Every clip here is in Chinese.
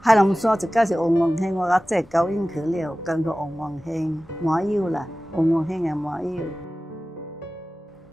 海南山一个是旺旺兴，我甲这高音去了，跟个旺旺兴满有啦，旺旺兴也满有。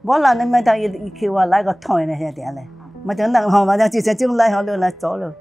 我老你咪等伊伊叫我来个台呢，晓得咧？咪等人吼，咪等直接就来吼，你来做了。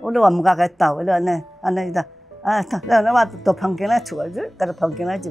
我你话唔甲佢斗，你安尼安尼就啊？你你话到旁边来厝，就甲到旁边来就。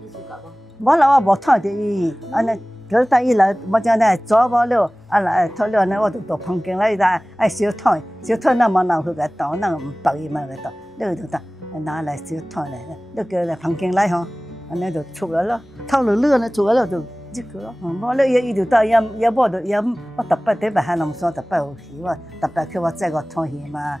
我老我无台的伊，安尼。佢等伊来，我讲咧走无了，啊来拖了呢，我就到旁边来啦，爱小台，小台那么难去个倒，那唔白伊嘛个倒，你就得拿来小台来，你叫来旁边来吼，安尼就出来咯，透了热呢，出来了就这个咯，我咧伊伊就到也也无就也我特别特别海南山特别有戏，我特别去我这个拖鞋嘛，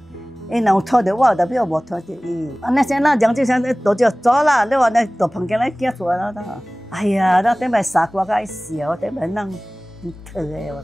伊若有拖着我，特别无拖着伊，啊那先那杨志祥都就走啦，你话呢到旁边来见出来了呾。哎呀，那顶摆傻瓜个笑，顶摆人特诶我。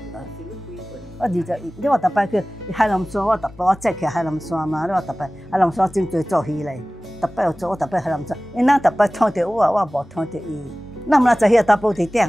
我二十，你话特别去海南山，我特别我再去海南山嘛，你话特别海南山真多做戏嘞，特别有做，我特别海南山，因那特别看到我，我无看到伊。那么在遐大埔地顶，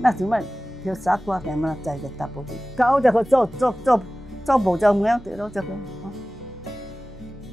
那怎么叫傻瓜？干嘛在个大埔地？搞这个做做做做无做么样对咯？这个。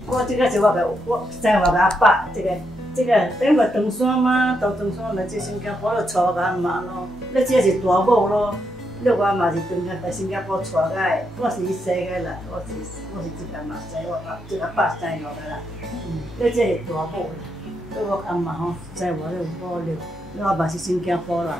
我这个是我个，我在我个阿爸这个。这个等个登山嘛，到登山来这新加坡了，带俺嘛咯。你这是大某咯，你我嘛是登个来新加坡带个，我是伊生个啦，我是我是这个嘛生我爸，这个爸生我个啦。嗯，你这是大某，你我阿妈吼生我了五了，你我嘛是新加坡啦。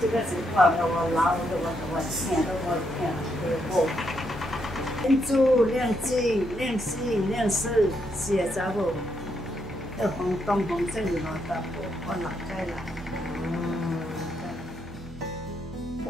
这个是我我老的我我听都我听大某。练珠、练金、练心、练事，写查某。要放东放西就拿大布，我拿开啦。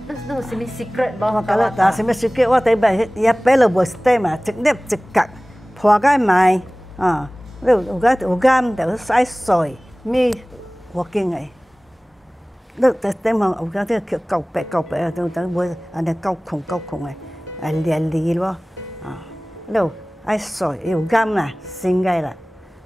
那那个什么 secret 无？我讲了，但什么 secret？我顶摆也摆了无 stay 嘛，一粒一角破开卖啊！你有有个有间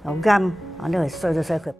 nó găm nó nở sơ sơ sơ khởi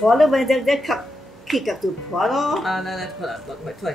phó lúc bây giờ để khắc khi gặp tụi phó đó à này này phó là mày thôi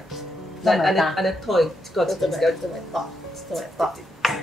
này anh anh anh thôi có tụi mày tụi mày tọt tụi mày tọt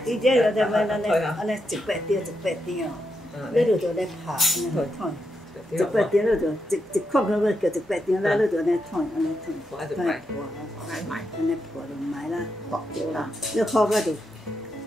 đi chơi là tụi mày là này anh này chụp bẹt tiêu chụp bẹt tiêu lấy được tụi đây phá thôi thôi จะเปิดเตียงแล้วจะจะจะครอบครัวเกิดจะเปิดเตียงแล้วแล้วจะในถอนอันนี้ถอนถอนผัวอันนี้ผัวลงไม้ละปอกเดียวละแล้วพ่อก็จะ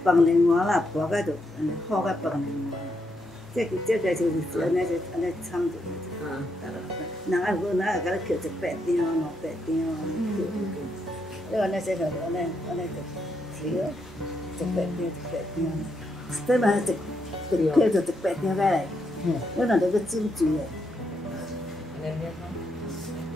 放另外啦，破个就安尼好个放另外。这个这个就是安尼就安尼掺着。嗯。人爱好，人爱甲你扣一百张、两百张，扣扣扣。你安尼说就安尼安尼就是咯，一百张一百张。这嘛一一扣就一百张来。嗯。你若着个珍珠诶。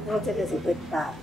我这个是会打，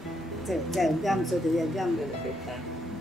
这这样所以就要这样，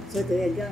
所以就要这样。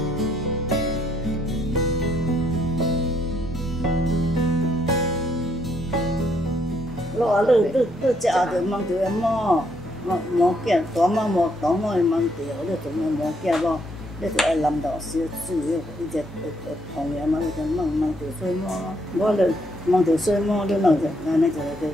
咯，你你你只后头忙着个毛，毛毛镜，大毛毛大毛会忙着，你做毛毛镜无？你就爱淋到小水，伊只会会碰呀嘛，你就忙忙着水毛咯。我就忙着水毛，你弄着安尼就来去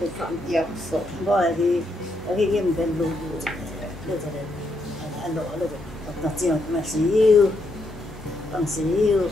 去放掉手。我来去来去用边撸撸，撸出来，啊撸啊撸着，啊只嘛豉油，放豉油，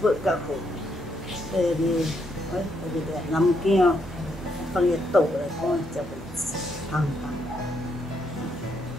不较好，来去哎，来去个南京。 có nghĩa tổ là con cho mình hằng hằng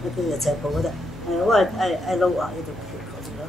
nó cứ giờ chạy bộ đó ai ôi ai ai lâu ở được kiểu khổ rồi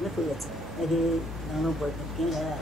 nó cứ giờ chạy ai đi nó nó buổi cái kia là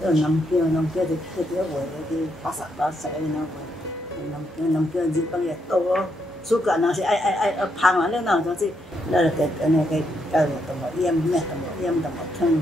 rồi năm kia năm kia thì cái thứ buổi cái đi bắt sạc đó sạc cái năm buổi năm kia năm kia gì có nghĩa tổ suốt cả nó sẽ ai ai ai phang lắm nào nó sẽ là cái cái này cái cái tổng hợp yếm này tổng hợp yếm tổng hợp thân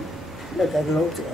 là cái lỗ chuyện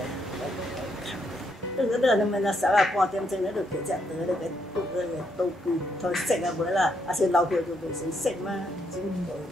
đừng có tưởng là mình là sẽ là bỏ tiền trên nó được cái chặt tới được cái tụi người tụ cứ thôi sạch là bữa là à xin lau kiểu tụi mình sạch mà. Chứ không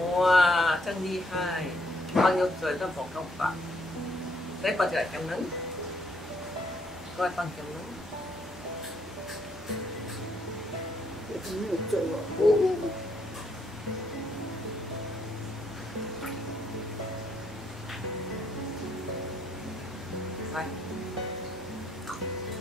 Wow, chân đi hai. Bao nhiêu người trong phòng công bạn đấy bao giờ trong nắng. Coi bằng trong nắng. Hãy subscribe cho kênh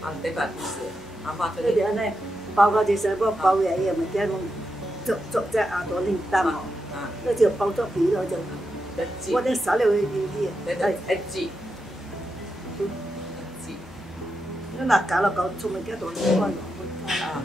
啊，对吧？就是阿妈这里那就安尼包到这些，我包下伊个物件拢做做只阿多零蛋哦，啊，那就包作皮了就。得挤，我那烧了会进去，得哎，得挤，挤，你若搞了搞出物件多零块咯，啊，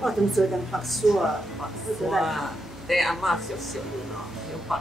我仲做阵白酥啊，白我觉得哇，对阿妈小小的咯，有白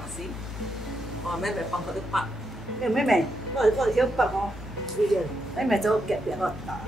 我我晓白哦，伊个妹妹做夹别我打，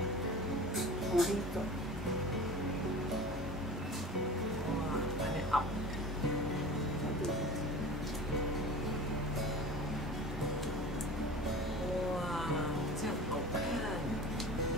我去做。哇，看，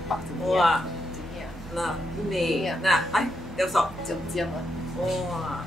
白怎么样？哇，怎么样？那你那哎，右手。酱酱啊，哇！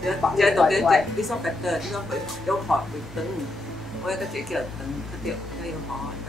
即即係到底即呢首白的，呢首佢有學會等，我有个姐叫等，佢掉，佢要學係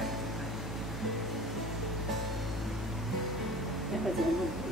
那个就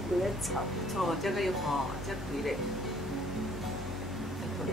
不要炒，錯，即係要學，即係佢哋，佢哋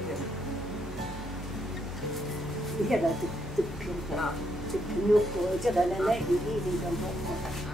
你迄个就就平的，啊就平有过，这个呢呢伊已经讲好。啊，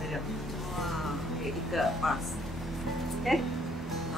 係啦，哇，係一個 bus，誒，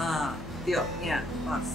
啊，對，呀，bus。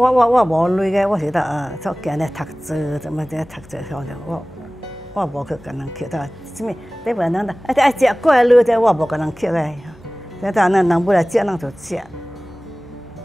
我我我无累嘅，我是得啊，做今日读书，怎麼在讀書好了，我我无去跟人抾到，什么？你不人的，哎愛食過來累者，我无跟人抾嘅，這當然人不來食，人就食。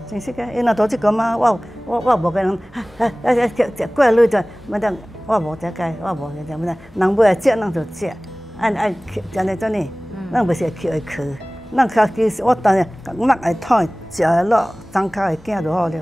真是嘅，伊若多一個嘛，我我我无跟人，啊啊啊食食過來累者，乜得我無這個，我無這個，乜得人不來食，人就食，按按抾，真係真係，咱不是抾會去，咱較其实我当然目會痛，食會落，張口會驚就好了。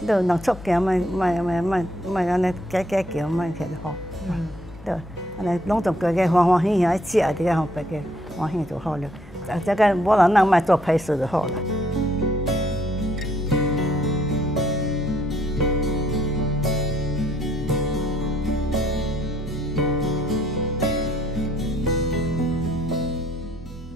你人出行，莫莫莫莫莫安尼假假叫，莫起就好。嗯，对，安尼拢总家家欢欢喜喜爱食，伫个互别个欢喜就好了。啊，这个无人人莫做歹事就好了。